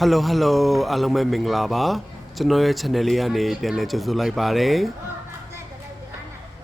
ဟယ်လိုဟယ်လိုအားလုံးပဲမင်္ဂလာပါကျွန်တော်ရဲ့ channel လေးကနေပြန်လည်ကြိုဆိုလိုက်ပါတယ်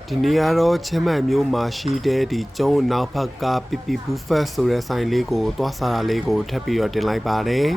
ဒီနေ့ကတော့ချင်းမှန်မျိုးမှာရှိတဲ့ဒီကျုံးနောက်ဘက်က PP Buffet ဆိုတဲ့ဆိုင်လေးကိုသွားစားတာလေးကိုထပ်ပြီးတော့တင်လိုက်ပါတယ်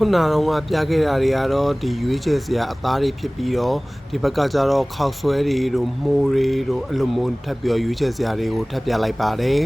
ခုနကတော့ကပြခဲ့တာတွေကတော့ဒီရွေးချယ်စရာအသားတွေဖြစ်ပြီးတော့ဒီဘက်ကကျတော့ခောက်ဆွဲတွေတို့မိုးတွေတို့အလိုမျိုးထပ်ပြီးတော့ရွေးချယ်စရာတွေကိုထပ်ပြလိုက်ပါတယ်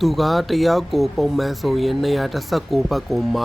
သူကတယောက်ကိုပုံမှန်ဆိုရင်219ဘတ်ကိုမှ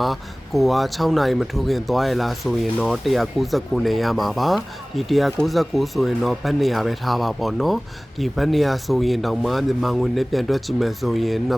ကိုက6နိုင်မထိုးခင်သွားရလားဆိုရင်တော့199နဲ့ရမှာပါဒီ199ဆိုရင်တော့ဘတ်200ပဲထားပါပေါ့နော်ဒီဘတ်200ဆိုရင်တောင်မှမြန်မာငွေနဲ့ပြန်တွက်ကြည့်မယ်ဆိုရင်29000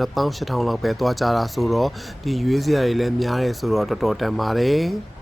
28000လောက်ပဲသွားကြတာဆိုတော့ဒီရွေးစရာတွေလည်းများတယ်ဆိုတော့တော်တော်တန်ပါတယ်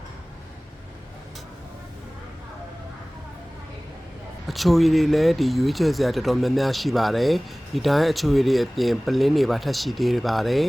ချိုရည်တွေလည်းဒီရွေးချယ်စရာတော်တော်များများရှိပါတယ်ဒီတိုင်းအချိုရည်တွေအပြင်ပလင်းတွေပါထပ်ရှိသေးပါတယ်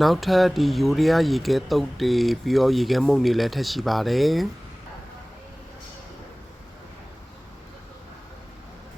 နောက်ထပ်ဒီယူရီးယားရေခဲတုပ်တွေပြီးတော့ရေခဲမုန့်တွေလည်းထပ်ရှိပါတယ်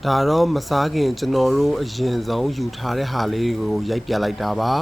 ဒါတော့မစားခင်ကျွန်တော်တို့အရင်ဆုံးယူထားတဲ့ဟာလေးကိုရိုက်ပြလိုက်တာပါ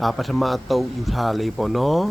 ဒါပထမအတုပ်ယူထားတာလေးပေါ့နော်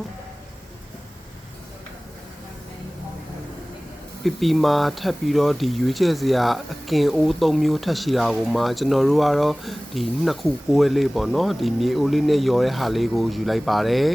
ပီပီမှာထပ်ပြီးတော့ဒီရွေးချယ်စရာအကင်အိုး၃မျိုးထပ်ရှိတာကိုမှကျွန်တော်တို့ကတော့ဒီနှစ်ခုကိုယ်လေးပေါ့နော်ဒီမြေအိုးလေးနဲ့ရောတဲ့ဟာလေးကိုယူလိုက်ပါတယ်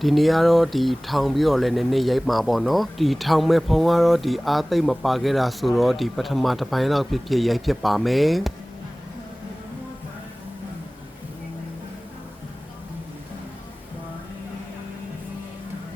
ဒီနေ့ကတော့ဒီထောင်ပြီးတော့လည်းနည်းနည်းရိုက်မှာပေါ့နော်ဒီထောင်မဲ့ဖုံးကတော့ဒီအားသိမ့်မပါခဲ့တာဆိုတော့ဒီပထမတစ်ပိုင်းလောက်ဖြစ်ဖြစ်ရိုက်ဖြစ်ပါမယ်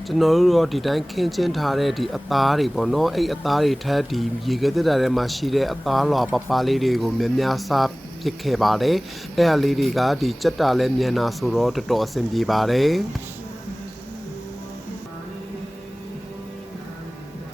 ကျွန်တော်တို့တော့ဒီတိုင်းခင်းချင်းထားတဲ့ဒီအသားတွေပေါ့နော်အဲ့အသားတွေထက်ဒီရေခဲတက်တာထဲမှာရှိတဲ့အသားလွာပပလေးတွေကိုများများစားဖြစ်ခဲ့ပါတယ်အဲ့ဟာလေးတွေကဒီကြက်တာလဲမြန်တာဆိုတော့တော်တော်အဆင်ပြေပါတယ်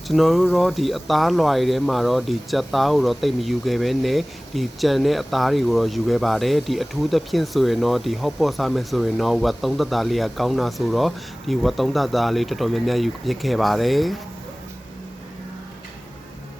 ကျွန်တော်တို့တော့ဒီအသားလွာတွေထဲမှာတော့ဒီကြက်သားကိုတော့တိတ်မယူခဲ့ပဲနဲ့ဒီကြံတဲ့အသားတွေကိုတော့ယူခဲ့ပါတယ်ဒီအထူးသဖြင့်ဆိုရင်တော့ဒီ hot pot စားမယ်ဆိုရင်တော့ဝက်သုံးသက်သားလေးကကောင်းတာဆိုတော့ဒီဝက်သုံးသက်သားလေးတော်တော်များများယူဖြစ်ခဲ့ပါတယ်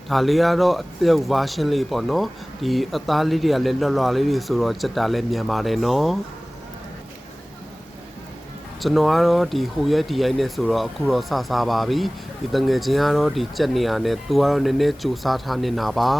ဒါလေးကတော့အပြုတ် version လေးပေါ့နော်ဒီအသားလေးတွေကလည်းလွတ်လွတ်လေးတွေဆိုတော့စက်တာလည်းမြန်ပါတယ်နော် ကျွန်တော်ကတော့ဒီဟိုရဲ့ဒီအိုင်နဲ့ဆိုတော့အခုတော့စစားပါပြီဒီတငယ်ချင်းကတော့ဒီကြက်နေရနဲ့သူကတော့နည်းနည်းကြိုစားထားနေတာပါ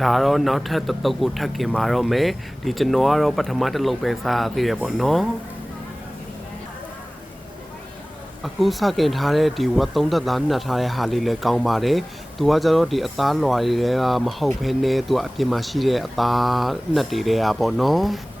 ဒါတော့နောက်ထပ်တတုပ်ကိုထပ်กินมาတော့မယ်ဒီကျွန်တော်ကတော့ပထမတစ်လုပ်ပဲစားရသေးရပေါ့နော် အခုစကင်ထားတဲ့ဒီဝက်သုံးသက်သားနှက်ထားတဲ့ဟာလေးလည်းကောင်းပါတယ်။သူကကျတော့ဒီအသားလွာတွေကမဟုတ်ဘဲနဲ့သူကအပြင်မှာရှိတဲ့အသားနှက်တွေတွေကပေါ့နော်။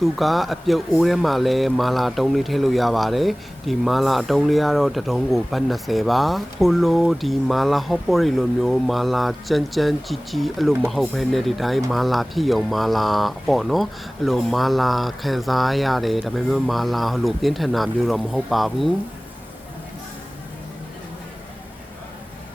သူကအပြုတ်အိုးထဲမှာလဲမာလာတုံးလေးထည့်လို့ရပါတယ်ဒီမာလာအတုံးလေးကတော့တတုံးကိုဘတ်20ပါဟိုလိုဒီမာလာဟော့ပေါ်ရီလိုမျိုးမာလာကြမ်းကြမ်းကြီးကြီးအဲ့လိုမဟုတ်ဘဲနဲ့ဒီတိုင်းမာလာဖြစ်ယုံမာလာပေါ့နော်အဲ့လိုမာလာခံစားရတယ်ဒါပေမဲ့မာလာဟိုလိုပြင်းထန်တာမျိုးတော့မဟုတ်ပါဘူး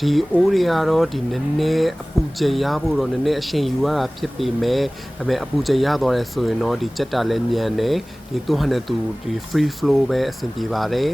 ဒီအိုးတွေကတော့ဒီနည်းနည်းအပူချိန်ရဖို့တော့နည်းနည်းအချိန်ယူရတာဖြစ်ပေမဲ့ဒါပေမဲ့အပူချိန်ရသွားတယ်ဆိုရင်တော့ဒီကြက်တာလည်းညံတယ်ဒီသူ့ဟာနဲ့သူဒီ free flow ပဲအဆင်ပြေပါတယ်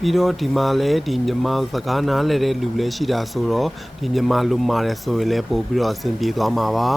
ပြီးတော့ဒီမှာလဲဒီမြန်မာစကားနားလဲတဲ့လူလဲရှိတာဆိုတော့ဒီမြန်မာလူမာတယ်ဆိုရင်လဲပို့ပြီးတော့အဆင်ပြေသွားမှာပါ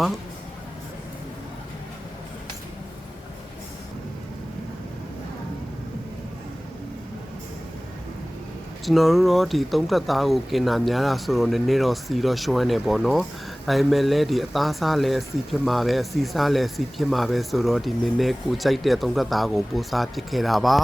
ကျွန်တော်တို့တော့ဒီသုံးသက်သားကိုกินတာများတာဆိုတော့နည်းနည်းတော့စီတော့ရှွမ်းနေပေါ့နော်ဒါပေမဲ့လည်းဒီအသားစားလည်းအစီဖြစ်မှာပဲအစီစားလည်းအစီဖြစ်မှာပဲဆိုတော့ဒီနည်းနည်းကိုကြိုက်တဲ့သုံးသက်သားကိုပိုစားဖြစ်ခဲ့တာပါ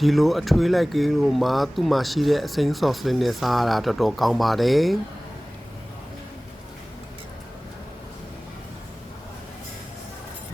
ဒဒီလိုအထွေးလိုက်ကလေးလိုမှသူ့မှာရှိတဲ့အစိမ်းဆော့စလင်းနဲ့စားရတာတော်တော်ကောင်းပါတယ်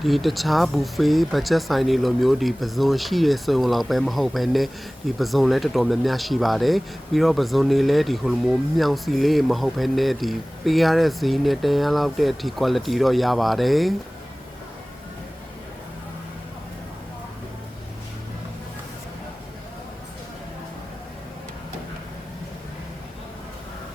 ဒီတခြားဘူဖေးဘတ်ဂျက်ဆိုင်တွေလိုမျိုးဒီပဇွန်ရှိတဲ့စုံလောက်ပဲမဟုတ်ဘဲနဲ့ဒီပဇွန်လည်းတော်တော်များများရှိပါတယ်ပြီးတော့ပဇွန်တွေလည်းဒီဟိုလိုမျိုးမြောင်စီလေးမဟုတ်ဘဲနဲ့ဒီပေးရတဲ့ဈေးနဲ့တန်ရလောက်တဲ့ဒီ quality တော့ရပါတယ်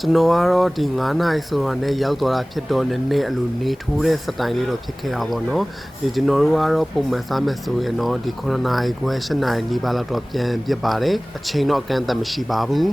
ကျွန်တော်ကတော့ဒီ9နိုင်ဆိုတာနဲ့ရောက်သွားတာဖြစ်တော့နည်းနည်းအလိုနေထိုးတဲ့စတိုင်လေးတော့ဖြစ်ခဲ့တာပေါ့နော်ဒီကျွန်တော်တို့ကတော့ပုံမှန်စားမယ်ဆိုရင်တော့ဒီ9နိုင်ခွဲ10နိုင်နီးပါးလောက်တော့ပြန်ပြစ်ပါတယ်အချိန်တော့အကန့်အသတ်မရှိပါဘူး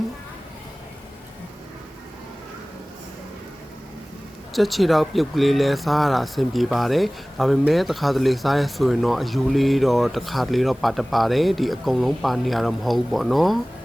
ချက်ချီတော့ပြုတ်ကလေးလဲစားရတာအဆင်ပြေပါတယ်။ဒါပေမဲ့တစ်ခါတလေစားရဆိုရင်တော့အယူလေးတော့တစ်ခါတလေတော့ပါတပါတယ်။ဒီအကုန်လုံးပါနေရတော့မဟုတ်ဘူးပေါ့နော်။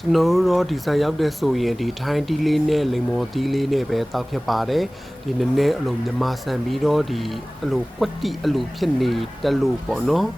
ကျွန်တော်တို့တော့ဒီဇိုင်းရောက်တဲ့ဆိုရင်ဒီထိုင်းတီးလေးနဲ့လိမ္မော်တီးလေးနဲ့ပဲတောက်ဖြစ်ပါတယ်ဒီနည်းနည်းအလိုမြမဆန်ပြီးတော့ဒီအလိုကွက်တိအလိုဖြစ်နေတက်လို့ပေါ့နော်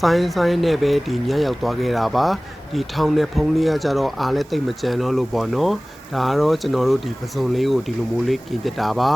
ဆိုင်ဆိုင်နဲ့ပဲဒီညရောက်သွားခဲ့တာပါဒီထောင်နဲ့ဖုံးလေးကကြတော့အားလဲတိတ်မကြံတော့လို့ပေါ့နော်ဒါကတော့ကျွန်တော်တို့ဒီပစုံလေးကိုဒီလိုမျိုးလေးกินပြတာပါ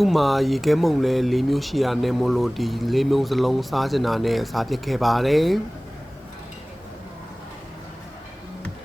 သူ့မှာရေခဲမုံလဲ၄မျိုးရှိရနဲ့မို့လို့ဒီ၄မျိုးစလုံးစားချင်တာနဲ့စားပြစ်ခဲ့ပါတယ်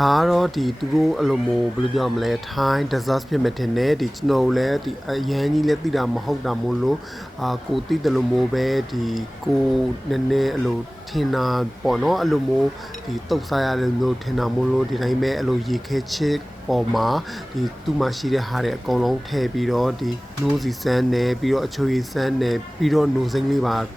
ဒါကတော့ဒီသူတို့အလိုမျိုးဘယ်လိုပြောမလဲ Thai dessert ဖြစ်မှတင်တယ်ဒီကျွန်တော်လည်းဒီအရန်ကြီးလည်းသိတာမဟုတ်တာမို့လို့အာကိုသိတယ်လို့မျိုးပဲဒီကိုနည်းနည်းအလိုထင်တာပေါ့နော်အလိုမျိုးဒီတုတ်စားရတယ်မျိုးထင်တာမို့လို့ဒီတိုင်းပဲအလိုရေခဲချစ်ပေါ်မှာဒီသူ့မှာရှိတဲ့ဟာတွေအကုန်လုံးထည့်ပြီးတော့ဒီနိုးစီစမ်းနယ်ပြီးတော့အချိုရီစမ်းနယ်ပြီးတော့နိုးစိမ့်လေးပါ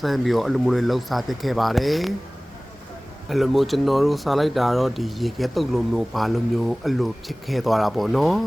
စမ်းပြီးတော့အလိုမျိုးလေးလှုပ်စားပြခဲ့ပါတယ် အဲ့လိုမျိုးကျွန်တော်တို့စားလိုက်တာတော့ဒီရေခဲတုတ်လိုမျိုးဘာလိုမျိုးအဲ့လိုဖြစ်ခဲ့သွားတာပေါ့နော်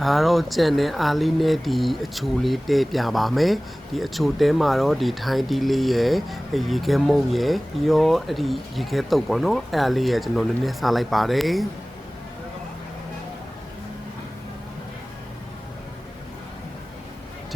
ဒါတော့ကြံတဲ့အားလေးနဲ့ဒီအချိုလေးတဲပြပါမယ်ဒီအချိုတဲမှာတော့ဒီထိုင်းတီးလေးရဲ့အဲ့ရေခဲမုံရဲ့ပြီးတော့အဲ့ဒီရေခဲတုပ်ပေါ့နော်အဲ့အားလေးရဲ့ကျွန်တော်နည်းနည်းစားလိုက်ပါတယ်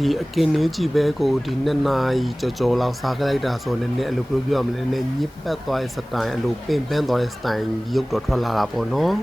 ဒီအကင်နေကြီးပဲကိုဒီနှစ်နာရီကြော်ကြော်လောက်စားခဲ့လိုက်တာဆိုနည်းနည်းအလိုဘယ်လိုပြောရမလဲနည်းနည်းညစ်ပတ်သွားတဲ့စတိုင်အလိုပင်ပန်းသွားတဲ့စတိုင်ရုပ်တော့ထွက်လာတာပေါ့နော်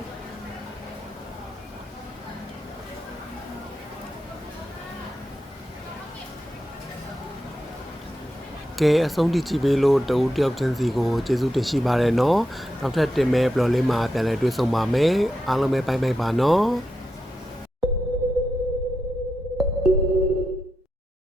ကဲအဆုံးထိကြည့်ပေးလို့တဦးတယောက်ချင်းစီကိုကျေးဇူးတင်ရှိပါတယ်နော်နောက်ထပ်တင်မဲ့ဘလော်လေးမှာပြန်လည်တွေ့ဆုံပါမယ်အားလုံးပဲဘိုင်ဘိုင်ပါနော်